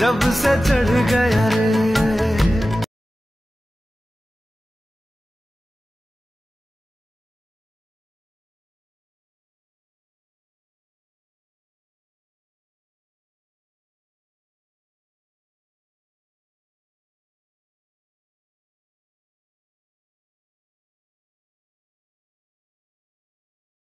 जब से चढ़ गया रे